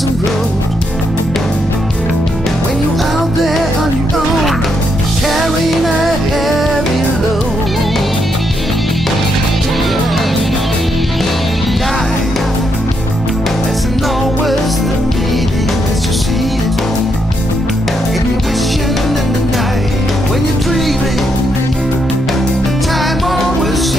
blossom grow.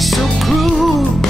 so cruel.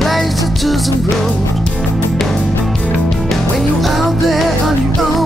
Life's a chosen road. When you're out there on your own.